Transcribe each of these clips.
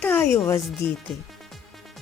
Вітаю вас, діти!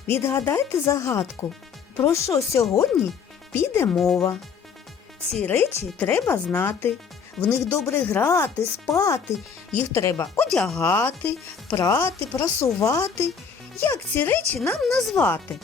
Відгадайте загадку, про що сьогодні піде мова. Ці речі треба знати. В них добре грати, спати. Їх треба одягати, прати, прасувати. Як ці речі нам назвати?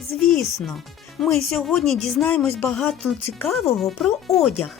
Звісно, ми сьогодні дізнаємось багато цікавого про одяг.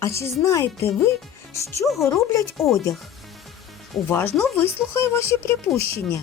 А чи знаєте ви, з чого роблять одяг? Уважно вислухаю ваші припущення.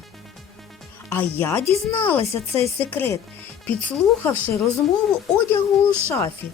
А я дізналася цей секрет, підслухавши розмову одягу у шафі.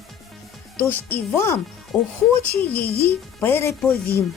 Тож і вам охоче її переповім.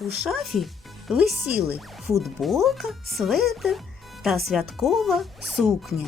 У шафі висіли футболка, светр та святкова сукня.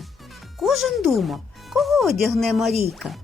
Кожен думав, кого одягне Марійка.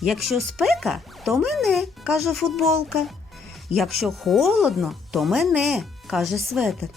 Якщо спека, то мене, каже футболка. Якщо холодно, то мене, каже светр.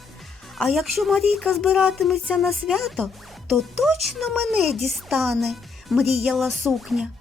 А якщо Марійка збиратиметься на свято, то точно мене дістане, мріяла сукня.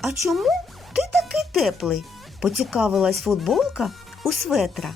А чому ти такий теплий? поцікавилась футболка у светра.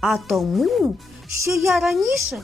А тому, що я раніше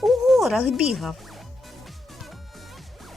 у горах бігав.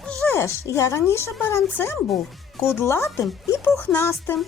Же ж, я раніше баранцем був, кудлатим і пухнастим,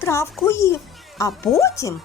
травку їв, а потім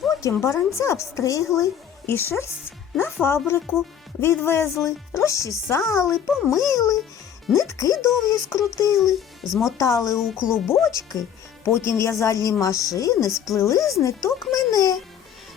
Потім баранця обстригли і шерсть на фабрику відвезли, розчесали, помили, нитки довгі скрутили, змотали у клубочки, потім в'язальні машини сплели з ниток мене.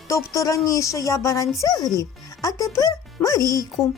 Тобто раніше я баранця грів, а тепер Марійку.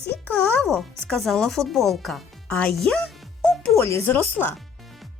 Цікаво, сказала футболка. А я у полі зросла.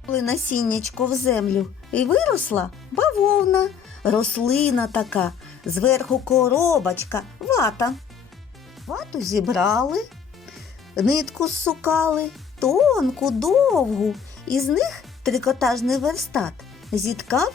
Насіннячко в землю і виросла бавовна, рослина така, зверху коробочка, вата. Вату зібрали, нитку зсукали, тонку, довгу, із них трикотажний верстат зіткав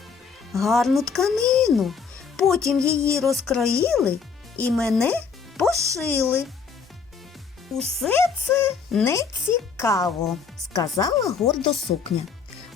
гарну тканину. Потім її розкроїли і мене пошили. Усе це не цікаво, сказала гордо сукня.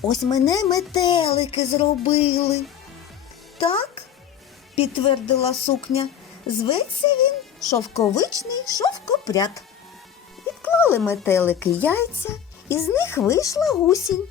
Ось мене метелики зробили. Так, підтвердила сукня, зветься він шовковичний шовкопряд. Відклали метелики яйця, із них вийшла гусінь.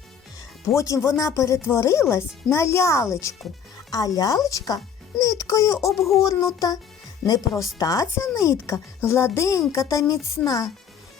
Потім вона перетворилась на лялечку, а лялечка ниткою обгорнута. Непроста ця нитка, гладенька та міцна.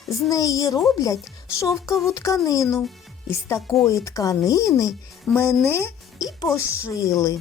З неї роблять шовкову тканину. Із такої тканини мене і пошили.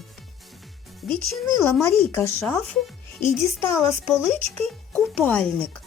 Відчинила Марійка шафу і дістала з полички купальник.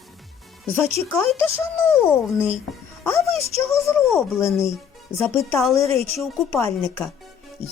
Зачекайте, шановний, а ви з чого зроблений? запитали речі у купальника.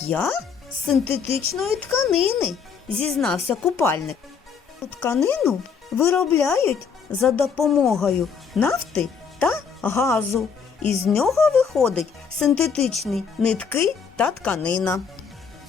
Я з синтетичної тканини, зізнався купальник. Тканину виробляють за допомогою нафти та газу. Із нього виходить синтетичні нитки та тканина.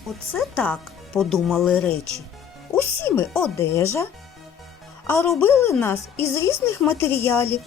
Оце так, подумали речі. Усі ми одежа, а робили нас із різних матеріалів.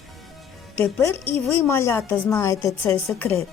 Тепер і ви, малята, знаєте цей секрет.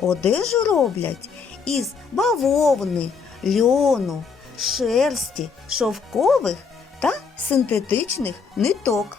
Одежу роблять із бавовни, льону, шерсті, шовкових та синтетичних ниток.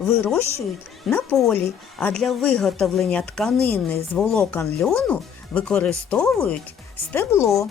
Вирощують на полі, а для виготовлення тканини з волокон льону використовують стебло.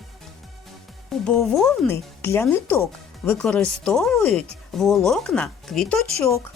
У бавовни для ниток використовують волокна квіточок.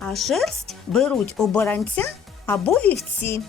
А шерсть беруть у баранця або вівці.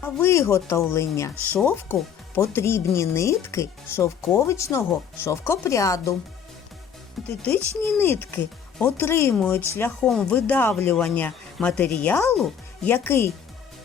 А виготовлення шовку потрібні нитки шовковичного шовкопряду. Синтетичні нитки отримують шляхом видавлювання матеріалу, який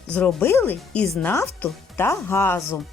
зробили із нафту та газу.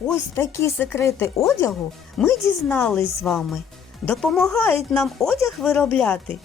Ось такі секрети одягу ми дізнались з вами. Допомагають нам одяг виробляти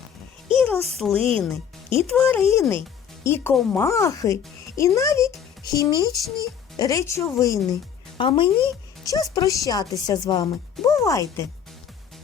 і рослини, і тварини, і комахи, і навіть хімічні речовини. А мені час прощатися з вами. Бувайте!